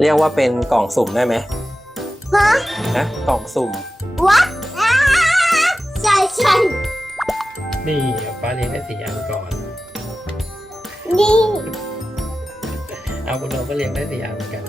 เรียกว่าเป็นกล่องสุ่มได้ไหมฮะนะกล่องสุ่มวัดอ่าใช่ใช่นี่ป้าเลี้ยงได้สี่อันก่อน นี่เอาคุณโนก็เลี้ยงได้สี่อันเหมือนกัน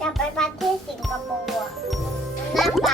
จะไปประเทศสิงคโปร์อะน่าไป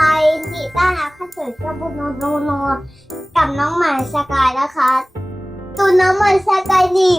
ดีค่ะจิต้ารักข้าสือกับบุโนโนโนกับน้องหมาสกายนะคะตัวน้องหมาสกายนี่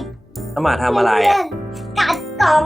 น้องหมาทำอะไรเพื่อะนๆกัดกล่อง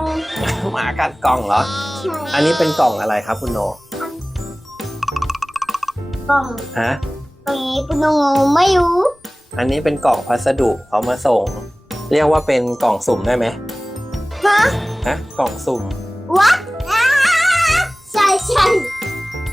หมากัดกล่องเหรอใช่อันนี้เป็นกล่องอะไรครับคุณโนกล่องฮะ ตรงนี้คุณโนไม่รู้อันนี้เป็นกล่องพัสดุเขามาส่ง เรียกว่าเป็นกล่องสุ่มได้ไหมฮะฮะกล่องสุ่ม วัดอ่าใช่ใช่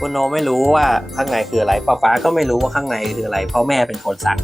คุณโนไม่รู้ว่าข้างในคืออะไรป้าป้าก็ไม่รู้ว่าข้างในคืออะไรเพราะแม่เป็นคนสั่ง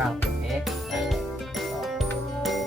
ป้าเลี้ยงว่าเป็น x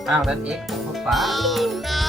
อ้าวนั้น x ของป้าป๊า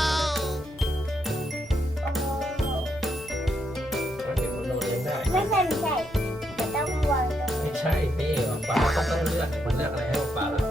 ก็เดี๋ยวคุณโนเลี้ยงได้ ไม่ใช่ไม่ใช่จะต้องวางตรงนี้ไม่ใช่นี่ป้าก็ต้องเลือกมันเลือกอะไรให้ป้าล่ะ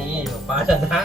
นี่ป้าชนะ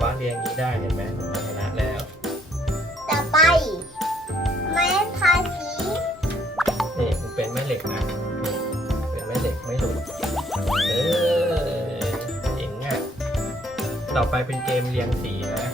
ป้าเลี้ยงนี้ได้เห็นไหมป้าชนะแล้ว ต่อไป ไม่เหล็กนะเป็นแม่เหล็กไม่หลุดเออเจ๋งอะต่อไปเป็นเกมเรียงสีนะ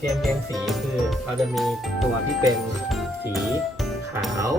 เกมเรียงสีคือเราจะมีตัวที่เป็นสีขาว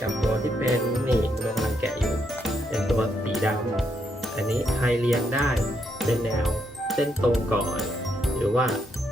กับตัวที่เป็นนี่เรากำลังแกะอยู่ เป็นตัวสีดำอันนี้ใครเรียงได้เป็นแนวเส้นตรงก่อน หรือว่า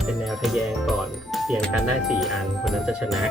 เป็นแนวทะแยงก่อนเรียงกันได้สี่อันคนนั้นจะชนะ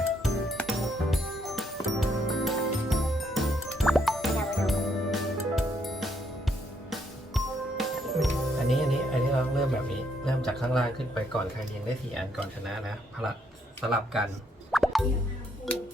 เราเริ่มแบบนี้ เริ่มจากข้างล่างขึ้นไปก่อนใครเรียงได้สี่อันก่อนชนะนะพลัดสลับกัน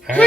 ห้า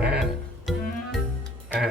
ห้าอ่า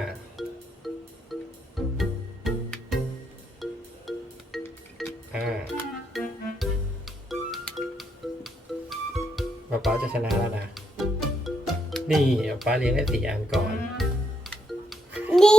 อ่าป๊าป๊าจะชนะแล้วนะ นี่ป๊าเลี้ยงได้สี่อันก่อน นี่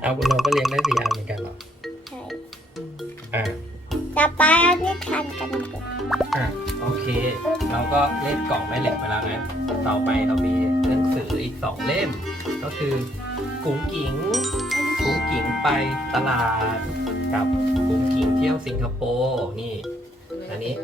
เอาคุณน้องก็เลี้ยงได้สี่อันเหมือนกันเหรอ ใช่อ่าต่อไปอันนี้ทานกันก่อนอะโอเค เราก็เล่นกล่องแม่เหล็กไปแล้วนะ ต่อไปเรามีหนังสืออีกสองเล่ม ก็คือกุ้งกิ๋งกุ้งกิ๋งไปตลาด กับกุ้งกิ๋งเที่ยวสิงคโปร์นี่ อันนี้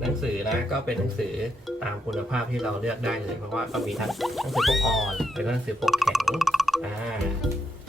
หนังสือนะก็เป็นหนังสือตามคุณภาพที่เราเลือกได้เลย เพราะว่าก็มีทั้งหนังสือปกอ่อนแล้วก็หนังสือปกแข็ง อ่า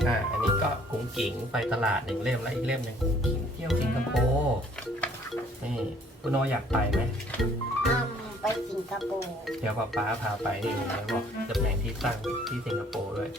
อ่าอันนี้ก็กุ้งกิ๋งไปตลาดหนึ่งเล่มและอีกเล่มหนึ่งกุ้งกิ๋งเที่ยวสิงคโปร์นี่คุณโนอยากไปไหมอืมไปสิงคโปร์เดี๋ยวป๊าป๊าพาไปนี่เลยนะบอกตำแหน่งที่ตั้งที่สิงคโปร์ด้วย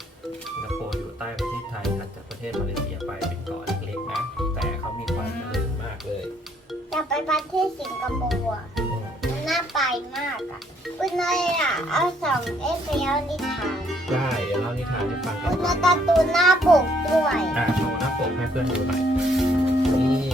สิงคโปร์อยู่ใต้ประเทศไทยถัดจากประเทศมาเลเซียไปเป็นเกาะเล็กๆนะแต่เขามีความเจริญมากเลยจะไปประเทศสิงคโปร์อะอืมมั นน่าไปมากอะคุณนายอะเอาสองเอฟแล้วนิทานได้เดี๋ยวเล่านิทานให้ฟังกัคุนณนายการ์ตูนหน้าปกด้วยอะโชว์หน้าปกให้เพื่อนดูหน่อยนี่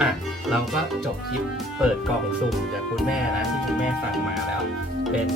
อะเราก็จบคลิปเปิดกล่องสุ่มจากคุณแม่นะที่คุณแม่สั่งมาแล้ว เป็น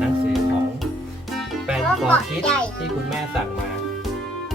หนังสือของแปนฟอร์คิดที่คุณแม่สั่งมา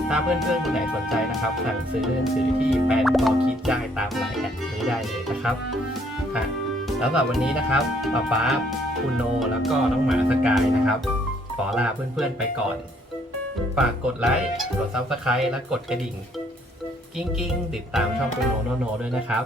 ถ้าเพื่อนๆคนไหนสนใจนะครับ สั่งซื้อหนังสือที่แปนฟอร์คิดได้ตามไลน์แอดนี้ได้เลยนะครับอะแล้ว สำหรับวันนี้นะครับป๊าป๊าคุณโนแล้วก็น้องหมาสกายนะครับ ขอลาเพื่อนๆไปก่อน ฝากกดไลค์ กด Subscribe และกดกระดิ่ง กิ้งกิ้งติดตามช่องคุณโนโนโนด้วยนะครับ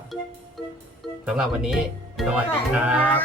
สำหรับวันนี้ สวัสดีครับ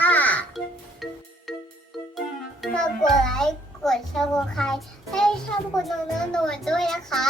ก็กกดไลค์ กดแชร์ใครให้ช่องคุณนนท์นนด้วยนะคะ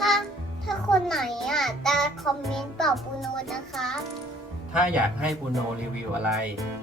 ถ้าถ้าคนไหนอะจะคอมเมนต์บอกปูโนนะคะ ถ้าอยากให้ปูโนรีวิวอะไร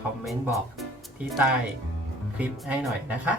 คอมเมนต์บอกที่ใต้คลิปให้หน่อยนะคะ